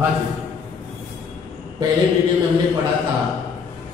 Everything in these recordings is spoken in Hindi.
हाँ जी। पहले वीडियो में हमने पढ़ा था,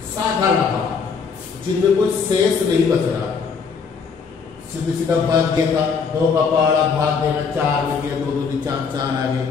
साधारण भाग जिनमें कोई शेष नहीं बच रहा। सीधे सीधा भाग दिया था, दो का पहाड़ा भाग देना, चार में दिया, दो दो चार चार आ गए।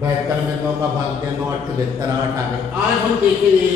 बहत्तर में नौ का भाग दिया, नौ अठ बहत्तर आठ आ गए। आज हम देखेंगे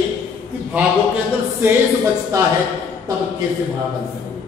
कि भागों के अंदर शेष बचता है, तब कैसे भाग बन सकेंगे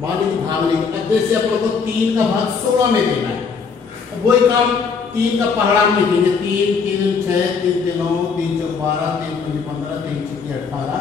मान लीजिए भाग नहीं, अब जैसे अपन को तीन का भाग सोलह में देना है। वही काम तीन का पहाड़ा में लिखेंगे तीन तीन, छह, तीन तीन, नौ, तीन चौक बारह, तीन, पंच, पंद्रह, तीन छः अठारह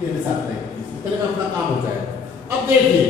तीन सात इतने में अपना काम हो जाएगा। अब देखिए,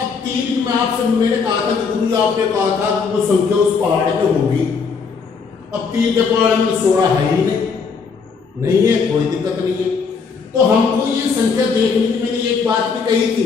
अब तीन में आपसे मैंने कहा था कि गुरु आपने कहा था कि वो संख्या उस पहाड़ पे होगी। अब तीन के पहाड़ में सोलह है ही नहीं। नहीं है, कोई दिक्कत नहीं है। तो हमको ये संख्या देखने की मैंने एक बात भी कही थी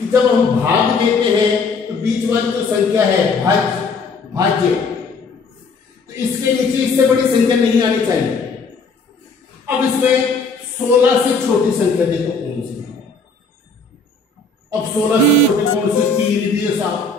कि जब हम भाग देते हैं तो बीच वाली जो संख्या है भाज्य भाज्य तो इसके नीचे इससे बड़ी संख्या नहीं आनी चाहिए। अब इसमें सोलह से छोटी संख्या देखो कौन सी अब सोलह से छोटे कौन से? तीन भी है साहब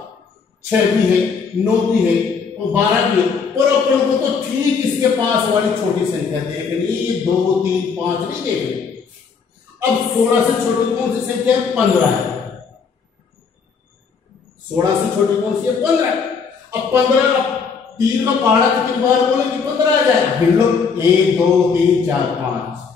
छह भी है, नौ भी है और बारह भी है। और अपन को तो ठीक इसके पास वाली छोटी संख्या देखनी ये दो, तीन, पाँच नहीं देखनी। अब सोलह से छोटी कौन सी संख्या? पंद्रह है। सोलह से छोटी कौन सी है? पंद्रह। अब पंद्रह, तीन का पहाड़ा कितनी बार बोले कि पंद्रह आ जाए गिन एक, दो, तीन, चार, पाँच।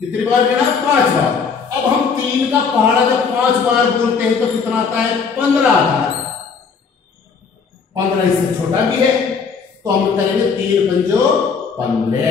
कितनी बार गिना पाँच बार। अब हम तीन का पहाड़ा जब पाँच बार बोलते हैं तो कितना आता है? पंद्रह आता है। पंद्रह इससे छोटा भी है तो हम करेंगे तीन पंजो पंद्रह।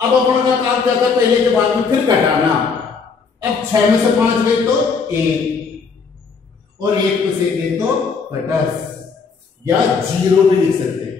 अब अपना का काम जाता है पहले के बाद में फिर घटाना। अब छह में से पाँच गए तो एक। और एक में से गए तो कटस या ज़ीरो भी लिख सकते हैं।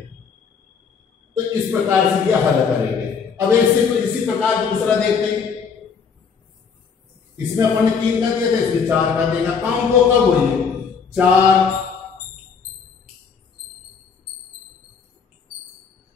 तो इस प्रकार से यह हल करेंगे अब ऐसे तो इसी प्रकार दूसरा देखते हैं। इसमें अपन ने तीन का दिया था, इसमें चार का देगा काम को कब होइए चार।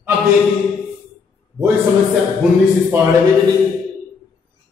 अब देखिए वही समस्या उन्नीस इस पहाड़े में भी नहीं।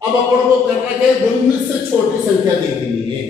अब अपन को करना क्या है, उन्नीस से छोटी संख्या देखनी है।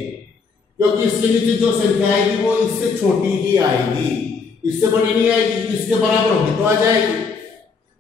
क्योंकि इसके नीचे जो संख्या आएगी वो इससे छोटी ही आएगी। इससे बड़ी नहीं आएगी, इसके बराबर होगी तो आ जाएगी।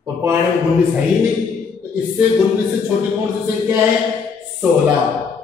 और पहाड़ में उन्नीस है ही नहीं। तो इससे उन्नीस से छोटी कौन सी संख्या है? सोलह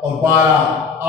और बारह,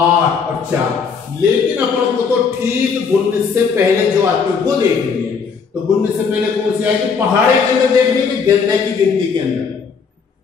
आठ और चार। लेकिन अपन को तो ठीक उन्नीस से पहले जो आती है वो देखनी है। तो उन्नीस से पहले कौन सी आएगी? पहाड़े के अंदर देखनी है गेंदे की गिनती के अंदर।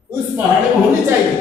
उस पहाड़े में होनी चाहिए।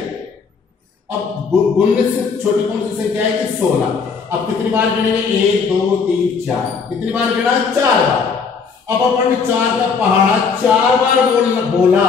अब उन्नीस से छोटी कौन सी संख्या आएगी? सोलह। अब कितनी बार गिनेंगे? एक, दो, तीन, चार। कितनी बार गिना? चार बार। अब अपन चार का पहाड़ा चार बार बोलना बोला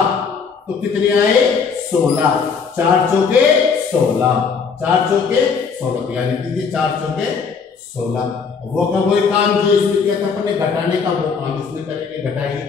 तो कितने आए? सोलह। चार चौके सोलह। चार चौके सोलह। यानी दीजिए चार चौके सोलह। वो का वही काम जो इसमें किया था अपन? घटाने का वो काम इसमें करेंगे घटाई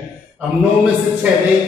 अब नौ में से छह गए।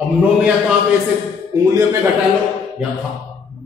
अब नौ में या तो आप ऐसे उंगलियों पे घटा लो या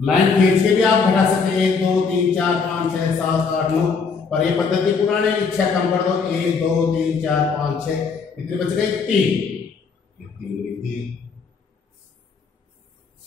लाइन खींच के भी आप घटा सकते हैं, एक, दो, तीन, चार, पाँच, छह, सात, आठ, नौ। पर ये पद्धति पुराने इच्छा कम कर दो। एक, दो, तीन, चार, पाँच, छह। कितने बच गए तीन।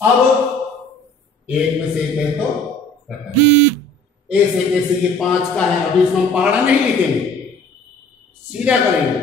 अब एक में से एक है तो ऐसे जैसे ये पाँच का है, अभी इसमें पहाड़ा नहीं लिखेंगे। सीधा करेंगे।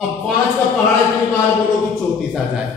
अब पाँच का पहाड़ा कितनी बार बोलो कि चौतीस आ जाए।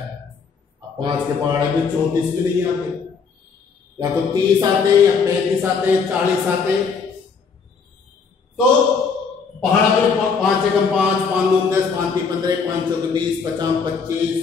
अब पाँच के पहाड़े भी चौतीस भी नहीं आते। या तो तीस आते या पैंतीस आते चालीस आते तो पहाड़ा पर पाँच एकम पाँच पाँच नौ दस पाँच तीन पंद्रह पाँच चौदह बीस पचास पच्चीस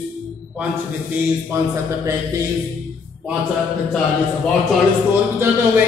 पाँच छः तीस पाँच सात पैंतीस पाँच आठ चालीस अब और चालीस तो और भी ज़्यादा हुए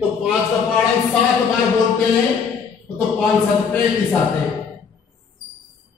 तो पाँच का पहाड़ा सात बार बोलते हैं तो, तो पाँच सात पैंतीस आते हैं.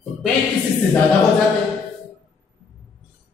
तो पैंतीस इससे ज़्यादा हो जाते हैं.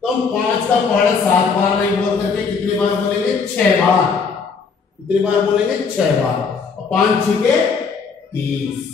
तो हम पाँच का पहाड़ा सात बार नहीं बोल करके कितनी बार बोलेंगे? छह बार। कितनी बार बोलेंगे? छह बार। और पाँच छीके तीस।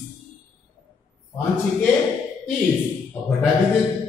पाँच छीके तीस। और घटा दीजिए।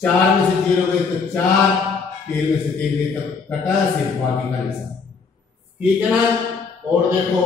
चार में से ज़ीरो गए तो चार। तीन में से तीन गए तो कटा सिर्फ़ बाकी का निशान। ठीक है ना? और देखो,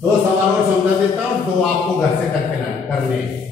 दो सवाल और समझा देता हूँ, दो आपको घर से करके करने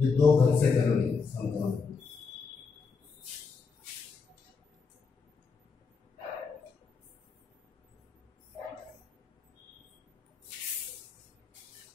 ये दो घर से कर रहे संक्रमण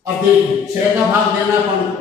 अब देखिए, छह का भाग देना पड़ना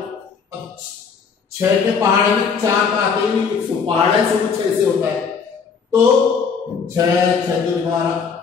छह के पहाड़े में चार पाते आते ही पहाड़ है, सो छह होता है। तो छह छह दो बारह।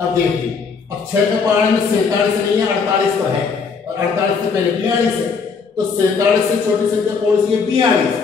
अब देखिए अब छह के पहाड़ में सैतालीस नहीं है, अड़तालीस तो है। और अड़तालीस से पहले बयालीस है। तो सैतालीस से छोटी संख्या कौन सी है? बयालीस।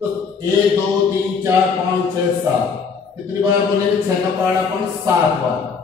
तो एक, दो, तीन, चार, पाँच, छह, सात। कितनी बार बोलेंगे? छह का पहाड़ा अपन सात बार।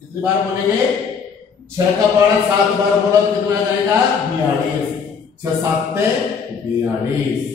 कितनी बार बोलेंगे? छह का पहाड़ा सात बार बोला तो कितना आ जाएगा? बयालीस। छह, सात बयालीस।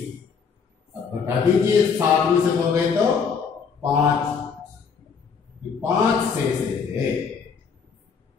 अब घटा दीजिए, सात में से दो गए तो पाँच। पाँच से से है।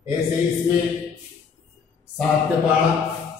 ऐसे इसमें सात के बारह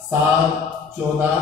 सात चौदह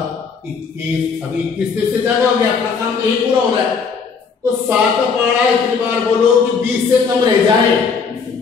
इक्कीस, अभी इक्कीस से ज़्यादा हो गया, अपना काम तो एक पूरा हो रहा है। तो सात का पहाड़ा इतनी बार बोलो कि बीस से कम रह जाए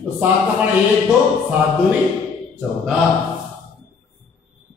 तो सात का पहाड़ा एक, दो, सात, दो नहीं चौदह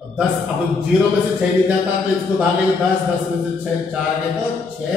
दस, अब ज़ीरो में से छह नहीं जाता तो इसको डालेंगे दस दस में से छह, चार गए तो छह,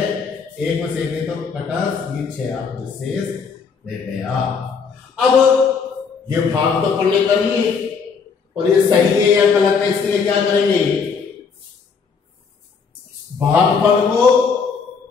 एक में से एक तो कटस ये छह आप शेष गया। अब ये भाग तो पढ़ने कर लिए और ये सही है या गलत है, इसके लिए क्या करेंगे? भाग फल को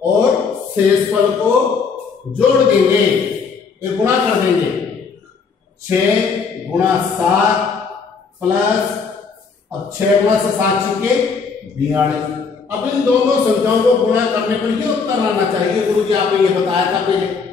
और शेष फल को जोड़ देंगे। एक गुणा कर देंगे। छ गुणा सात प्लस, अब छह गुणा से सात छिके बयालीस। अब इन दोनों संख्याओं को गुणा करने पर ये उत्तर आना चाहिए? गुरु जी आपने ये बताया था पहले।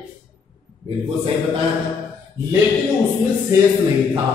बिल्कुल सही बताया। था लेकिन उसमें शेष नहीं था।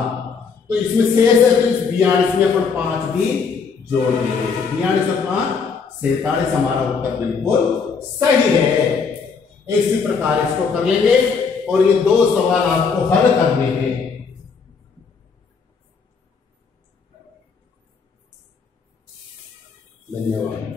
तो इसमें शेष है तो इस बयालीस में अपन पाँच भी जोड़ देंगे। बयालीस और पाँच सैतालीस, हमारा उत्तर बिल्कुल सही है। इसी प्रकार इसको कर लेंगे और ये दो सवाल आपको हल करने हैं। धन्यवाद।